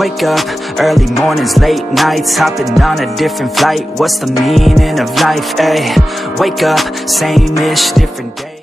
Wake up, early mornings, late nights Hopping on a different flight. What's the meaning of life, ayy? Wake up, same-ish, different day.